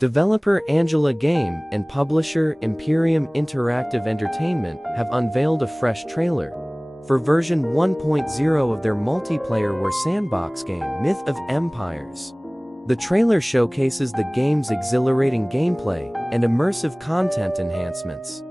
Developer Angela Game and publisher Imperium Interactive Entertainment have unveiled a fresh trailer for version 1.0 of their multiplayer war sandbox game Myth of Empires. The trailer showcases the game's exhilarating gameplay and immersive content enhancements.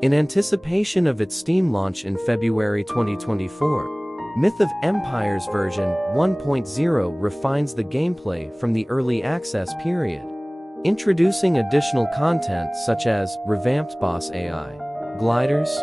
In anticipation of its Steam launch in February 2024, Myth of Empires version 1.0 refines the gameplay from the early access period. Introducing additional content such as revamped boss AI, gliders,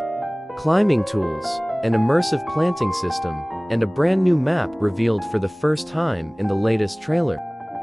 climbing tools, an immersive planting system, and a brand new map revealed for the first time in the latest trailer.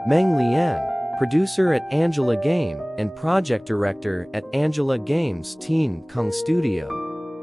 Meng Liang, producer at Angela Game and project director at Angela Games T'ien-Kung Studio,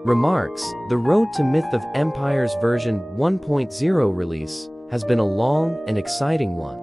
remarks, The road to Myth of Empires version 1.0 release has been a long and exciting one.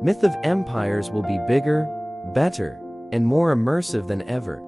Myth of Empires will be bigger, better, and more immersive than ever.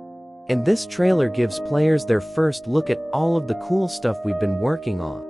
And this trailer gives players their first look at all of the cool stuff we've been working on.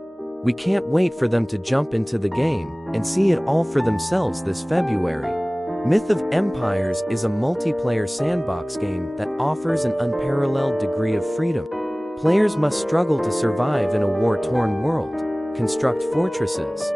We can't wait for them to jump into the game and see it all for themselves this February. Myth of Empires is a multiplayer sandbox game that offers an unparalleled degree of freedom. Players must struggle to survive in a war-torn world, construct fortresses,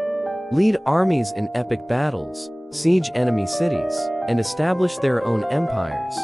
lead armies in epic battles, siege enemy cities, and establish their own empires.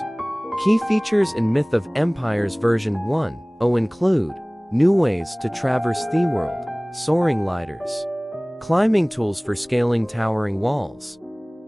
Key features in Myth of Empires version 1.0 include new ways to traverse the world, soaring gliders, climbing tools for scaling towering walls,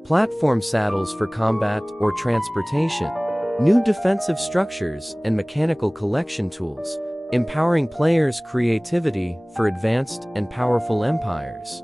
platform saddles for combat or transportation, new defensive structures and mechanical collection tools, empowering players' creativity for advanced and powerful empires.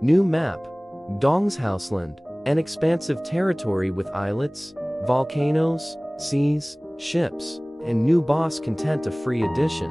New map, Dong's Houseland, an expansive territory with islets, volcanoes, seas, ships, and new boss content a free edition.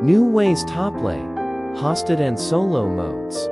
New ways toplay, hosted and solo modes.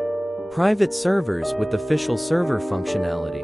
Private servers with official server functionality.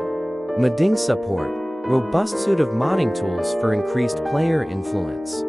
Modding support, robust suite of modding tools for increased player influence.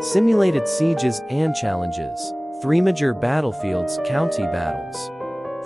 Simulated sieges and challenges, three major battlefields county battles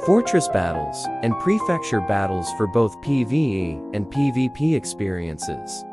fortress battles, and prefecture battles for both PvE and PvP experiences.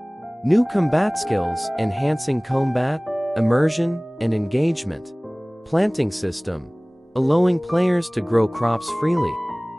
New combat skills enhancing combat, immersion, and engagement. Planting system, allowing players to grow crops freely.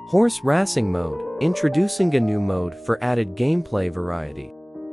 Horse racing mode, introducing a new mode for added gameplay variety.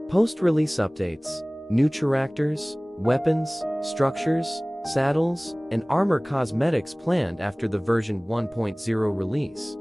Post-release updates, new characters, weapons, structures, saddles, and armor cosmetics planned after the version 1.0 release.